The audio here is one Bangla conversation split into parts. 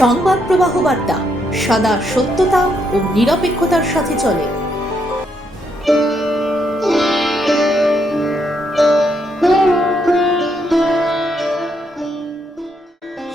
সংবাদ প্রবাহ বার্তা, সদা সত্যতা ও নিরপেক্ষতার সাথে চলে।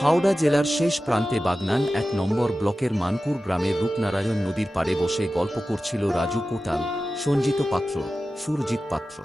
হাওড়া জেলার শেষ প্রান্তে বাগনান এক নম্বর ব্লকের মানকুর গ্রামের রূপনারায়ণ নদীর পাড়ে বসে গল্প করছিল রাজু কোটাল, সঞ্জিত পাত্র, সুরজিৎ পাত্র।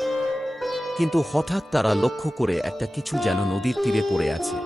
কিন্তু হঠাৎ তারা লক্ষ্য করে একটা কিছু যেন নদীর তীরে পড়ে আছে।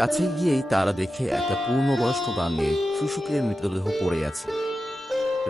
কাছে গিয়েই তারা দেখে একটা পূর্ণবয়স্ক বাঙে শুশুকের মৃতদেহ পড়ে আছে।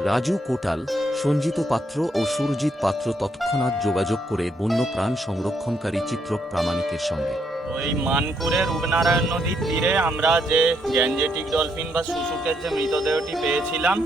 রাজু কোটাল, সঞ্জিত পাত্র ও সুরজিৎ পাত্র তৎক্ষণাৎ যোগাযোগ করে বন্য প্রাণ সংরক্ষণকারী চিত্রক প্রামাণিকের সঙ্গে। ওই মানকুরের রূপনারায়ণ নদীর তীরে আমরা যে গ্যাঞ্জেটিক ডলফিন বা শুশুকের যে মৃতদেহটি পেয়েছিলাম,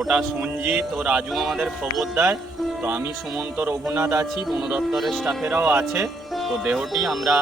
ওটা সঞ্জিত ও রাজু আমাদের খবর দেয়। তো আমি সুমন্ত রঘুনাথ আছি, বন দপ্তরের স্টাফেরাও আছে। তো দেহটি আমরা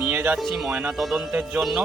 নিয়ে যাচ্ছি ময়না তদন্তের জন্য।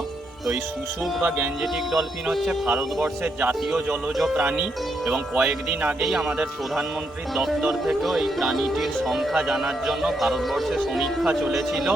তো এই শুশুক বা গ্যাঞ্জেটিক ডলফিন হচ্ছে ভারতবর্ষের জাতীয় জলজ প্রাণী এবং কয়েকদিন আগেই আমাদের প্রধানমন্ত্রীর দপ্তর থেকেও এই প্রাণীটির সংখ্যা জানার জন্য ভারতবর্ষে সমীক্ষা চলেছিল।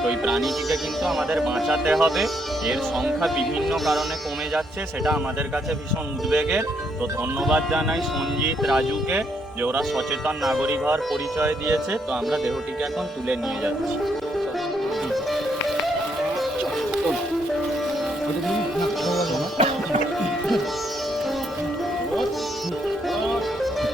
তো এই প্রাণীটিকে কিন্তু আমাদের বাঁচাতে হবে। এর সংখ্যা বিভিন্ন কারণে কমে যাচ্ছে, সেটা আমাদের কাছে ভীষণ উদ্বেগের। তো ধন্যবাদ জানাই সঞ্জিত রাজুকে যে ওরা সচেতন নাগরিক হওয়ার পরিচয় দিয়েছে। তো আমরা দেহটিকে এখন তুলে নিয়ে যাচ্ছি।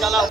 চালাও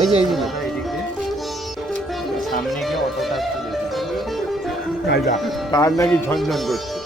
এই যে এই যে সামনে গিয়ে অটোটা একটু দেখি। আচ্ছা তার নাকি ঝনঝন করছে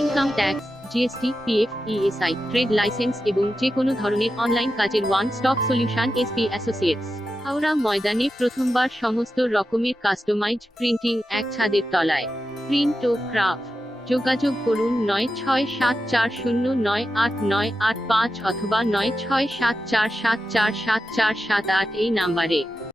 income tax GST PF ESI trade licence এবং যে কোনো ধরনের অনলাইন কাজের one stop solution SP associates Howrah ময়দানে প্রথমবার সমস্ত রকমের কাস্টমাইজ প্রিন্টিং এক ছাদের তলায়। প্রিন্ট ও ক্রাফট যোগাযোগ করুন নয় ছয় সাত চার শূন্য নয় আট নয় আট পাঁচ অথবা নয় ছয় সাত চার সাত চার সাত চার সাত আট এই নাম্বারে